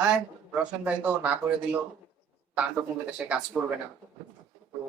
হ্যাঁ রোশন ভাই তো না করে দিল। তাণ্ডব মুভিতে সে কাজ করবে না। তো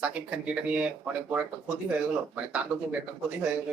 সাকিব খানকে এটা নিয়ে অনেক বড় একটা ক্ষতি হয়ে গেল। মানে তাণ্ডব মুভি একটা ক্ষতি হয়ে গেল।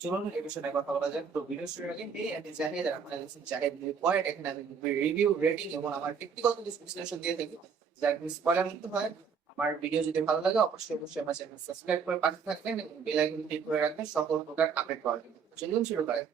চলুন এই বিষয়ে কথা বলা যাক। তো ভিডিও শুরু আগে এই আমি জাহিদ আর আপনারা দেখছেন জাহিদ মুভি পয়েন্ট এখানে আমি রিভিউ রেটিং এবং আমার কিছু বিশ্লেষণ দিয়ে থাকি। যা একটু স্পয়লার মুক্ত হয়, আমার ভিডিও যদি ভালো লাগে, অবশ্যই অবশ্যই আমার চ্যানেল সাবস্ক্রাইব করে পাশে থাকবেন এবং বেল আইকন ক্লিক করে রাখবেন, সকল প্রকার আপডেট পাওয়ার জন্য। চলুন শুরু করেন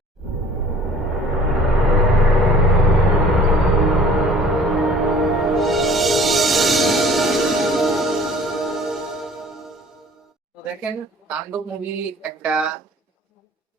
দেখেন, তাণ্ডব মুভি একটা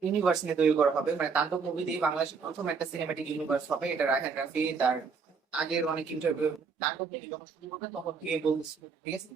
ইউনিভার্স নিয়ে তৈরি করা হবে। মানে তাণ্ডব মুভি দিয়ে বাংলাদেশের প্রথম একটা সিনেমাটিক ইউনিভার্স হবে, এটা রায়হান রাফি তার আগের অনেক ইন্টারভিউ তাণ্ডব মুভি যখন শুরু করবে তখন থেকে বলছিল ঠিক আছে?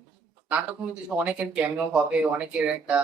নাটক মুভিতে অনেকের ক্যামিও হবে, অনেকের একটা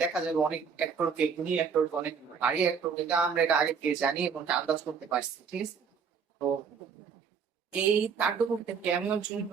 দেখা যাবে অনেক অ্যাক্টরকে গুণী অ্যাক্টর অনেক ভারী অ্যাক্টর এটা আমরা এটা আগে থেকে জানি এবং আন্দাজ করতে পারছি, ঠিক আছে? তো এই তাণ্ডব মুভিতে ক্যামিওর জন্য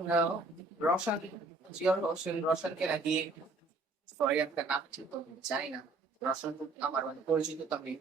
রোশন জিয়র হোসেন রোশনকে নাকি একটা নাম ঠিক না। আমার মানে পরিচিত, তো আমি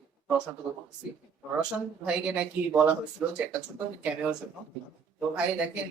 ভাইকে নাকি বলা হয়েছিল যে একটা ছোট জন্য। তো ভাই দেখেন,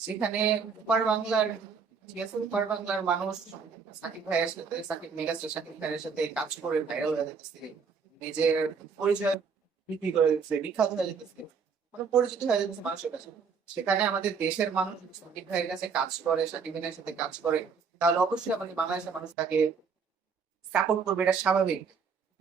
সেখানে উপার বাংলার, ঠিক আছে, উপার বাংলার মানুষ সাকিব ভাইয়ের সাথে, সাকিব মেগাস্টার সাকিব ভাইয়ের সাথে কাজ করে ভাইরাল হয়ে যেতেছে নিজের পরিচয় বৃদ্ধি করে দিচ্ছে, বিখ্যাত হয়ে যেতেছে মানে পরিচিত হয়ে যেতেছে মানুষের কাছে। সেখানে আমাদের দেশের মানুষ সাকিব ভাইয়ের কাছে কাজ করে, সাকিব ভাইয়ের সাথে কাজ করে। তাহলে অবশ্যই আমাদের বাংলাদেশের মানুষ তাকে সাপোর্ট করবে, এটা স্বাভাবিক।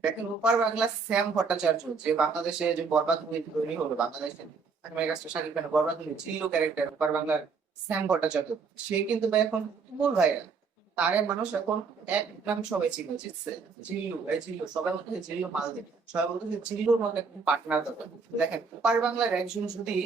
দেখেন উপার বাংলা শ্যাম ভট্টাচার্য, যে বাংলাদেশে যে বরবাদ মুভি তৈরি হলো বাংলাদেশে শাকিব বরবাদ চিল্লু ক্যারেক্টার বাংলার ভট্টাচার্য, সে কিন্তু এখন মূল ভাইরাল তারে মানুষ এখন এক নাম সবাই জিল্লু, এই জিল্লু, সবাই বলতেছে জিল্লু সবাই বলতেছে জিল্লুর মতো একটা পার্টনার দরকার। দেখেন উপার বাংলার একজন যদি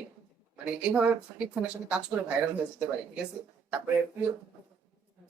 মানে এইভাবে শাকিব খানের সাথে কাজ করে ভাইরাল হয়ে যেতে পারে, ঠিক আছে? তারপরে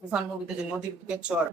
তুফান মুভিতে যে নদীর বুকের চর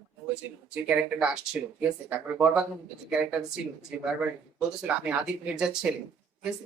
যে ক্যারেক্টারটা আসছিল, ঠিক আছে? তারপরে বরবাদ মুভিতে যে ক্যারেক্টার ছিল, যে বারবার বলতেছিল, আমি মির্জার ছেলে ঠিক আছে?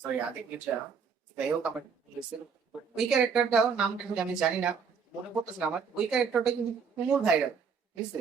সরি মির্জা, যাই হোক, আমার ওই ক্যারেক্টারটাও আমি জানি না, মনে আমার। ওই ক্যারেক্টারটা কিন্তু তুমুল ভাইরাল ঠিক আছে?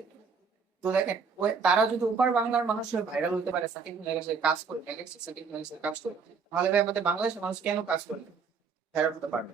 তো দেখেন তারা যদি উপার বাংলার মানুষের ভাইরাল হতে পারে, সাকিব সাথে কাজ করে মেগাস্টার সাকিব সাথে কাজ করে তাহলে ভাই, আমাদের বাংলাদেশের মানুষ কেন কাজ করবে? ভাইরাল হতে পারবে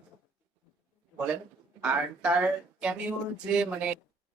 বলেন। আর তার ক্যামিওর যে মানে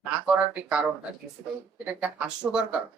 না করার যে কারণটা ঠিক আছে এটা একটা হাস্যকর কারণ।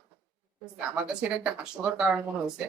আমার কাছে এটা একটা হাস্যকর কারণ মনে হয়েছে।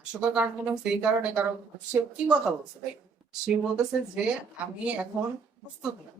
হাস্যকর কারণ মনে হচ্ছে এই কারণে, কারণ সে কি কথা বলছে ভাই? সে বলতেছে যে, আমি এখন প্রস্তুত না।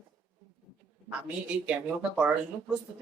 আমি এই ক্যামিওটা করার জন্য প্রস্তুত।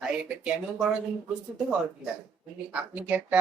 তাই একটা ক্যামিও করার জন্য প্রস্তুত হওয়ার কি আপনি কি একটা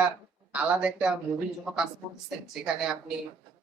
আলাদা একটা মুভির জন্য কাজ করতেছেন? সেখানে আপনি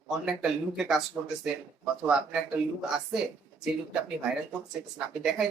অন্য একটা লুকে কাজ করতেছেন, অথবা আপনার একটা লুক আছে যে লুকটা আপনি ভাইরাল করতে চাইতেছেন আপনি দেখাই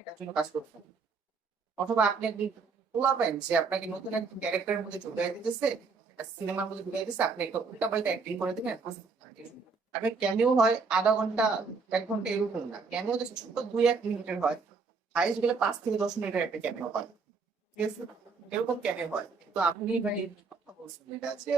এটার জন্য কাজ করতেছেন অথবা আপনি একদিন যে আপনাকে নতুন ক্যারেক্টারের মধ্যে ঢুকাই দিতেছে সিনেমার মধ্যে ঢুকাই দিতেছে, আপনি একটা উল্টা পাল্টা অ্যাক্টিং করে দেবেন আপনি ক্যামিও হয় আধা ঘণ্টা, এক ঘণ্টা এরকম না। ক্যামিও তো ছোট দুই এক মিনিটের হয়। হাইস্ট গেলে পাঁচ থেকে দশ মিনিটের একটা ক্যামিও হয়। ঠিক আছে? এরকম ক্যামিও হয়। তো আপনি ভাই, কথা বলছেন, এটা যে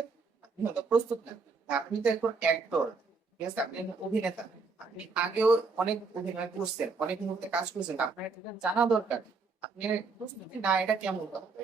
আপনি হয়তো প্রস্তুত না, আপনি তো এখন অ্যাক্টর ঠিক আছে? আপনি অভিনেতা। আপনি আগেও অনেক অভিনয় করছেন অনেক মুহূর্তে কাজ করছেন আপনার জানা দরকার। আপনি প্রস্তুতি না এটা কেমন হবে?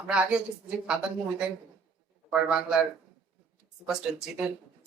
আমরা আগে যে খাদান মুভিতে বাংলার সুপারস্টার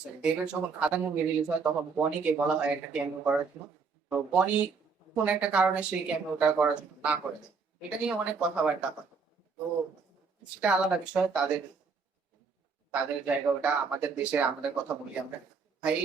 sorry, দেবের যখন খাদান মুভি রিলিজ হয় তখন বনিকে বলা হয় একটা ক্যামিও করার জন্য। তো বনি কোন একটা কারণে সেই ক্যামিওটা করার জন্য না করে। এটা নিয়ে অনেক কথাবার্তা হয়। তো সেটা আলাদা বিষয় তাদের তাদের জায়গা ওটা আমাদের দেশে আমাদের কথা বলি আমরা। ভাই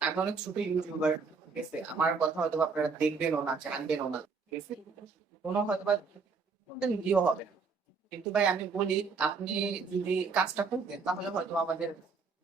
আমি অনেক ছোট ইউটিউবার ঠিক আমার কথা হয়তো আপনারা দেখবেনও না, জানবেনও না কোনো হয়তো বা কোনদিন ভিডিও হবে কিন্তু ভাই, আমি বলি, আপনি যদি কাজটা করতেন, তাহলে হয়তো আমাদের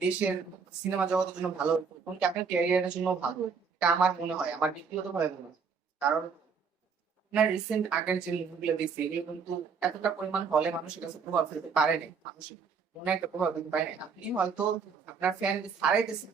দেশের সিনেমা জগতের জন্য ভালো এমনকি আপনার ক্যারিয়ারের জন্য ভালো। এটা আমার মনে হয়, আমার ব্যক্তিগত ভাবে মনে হয়। কারণ আপনার রিসেন্ট আগের যে মুভিগুলো দেখছি, এগুলো কিন্তু এতটা পরিমাণ হলে মানুষের কাছে প্রভাব ফেলতে পারেনি মানুষের মনে একটা প্রভাব ফেলতে পারেনি আপনি হয়তো আপনার ফ্যান হারাইতেছেন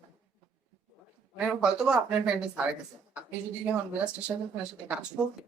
মানে হয়তো বা আপনার ফ্যান বেস হারাইতেছেন আপনি যদি এখন মেগাস্টার সাথে ফ্যানের সাথে কাজ করতেন,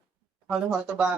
তাহলে হয়তো বা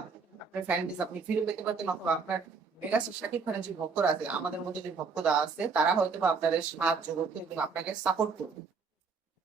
আপনার বেস আপনি ফিরে পেতে পারতেন অথবা আপনার মেগাস্টার শাকিব খানের যে ভক্তরা আছে, আমাদের মধ্যে যে ভক্তরা আছে, তারা হয়তো বা আপনাদের সাহায্য করতো এবং আপনাকে সাপোর্ট করতো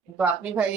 কিন্তু আপনি ভাই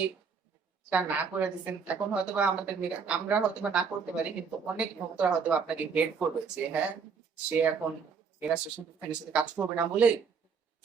তা না করে দিচ্ছেন এখন হয়তো বা আমাদের মেগা- আমরা হয়তো বা না করতে পারি, কিন্তু অনেক ভক্তরা হয়তো আপনাকে হেট করবে যে হ্যাঁ সে এখন মেগাস্টার শাকিব খানের সাথে কাজ করবে না বলে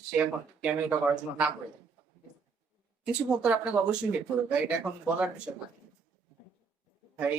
সে এখন ক্যামিওটা করার জন্য না করে কিছু ভক্তরা আপনাকে অবশ্যই হেল্প করবে, এটা এখন বলার বিষয় না। ভাই,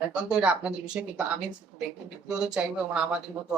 এখন তো এটা আপনাদের বিষয়, কিন্তু আমি দেখতে ব্যক্তিগত চাইব এবং আমাদের মতো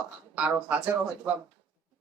আরও হাজারো হয়তো বা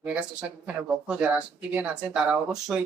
মেগাস্টার শাকিব খানের ভক্ত যারা টিভিএন আছেন তারা অবশ্যই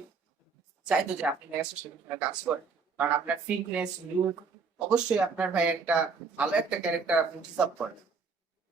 চাইতো যে আপনি মেগাস্টার শাকিব খানের কাজ করেন। কারণ আপনার ফিটনেস, লুক, অবশ্যই আপনার ভাই একটা ভালো একটা ক্যারেক্টার আপনি ডিজার্ভ করেন।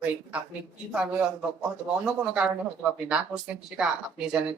ভাই, আপনি কীভাবে অথবা অথবা অন্য কোনো কারণে হয়তো আপনি না করছেন, সেটা আপনি জানেন।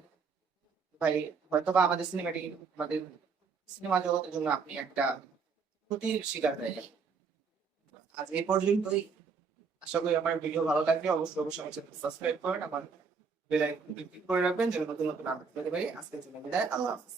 ভাই হয়তো বা আমাদের সিনেমাটিক আমাদের সিনেমা জগতের জন্য আপনি একটা ক্ষতির শিকার হয়ে আজ এই পর্যন্তই। আশা করি আমার ভিডিও ভালো লাগলে অবশ্যই অবশ্যই আমার চ্যানেল সাবস্ক্রাইব করেন আমার বেল আইকন ক্লিক করে রাখবেন, যেন নতুন নতুন আপডেট পেতে পারি। আজকের জন্য বিদায়, আল্লাহ হাফিজ।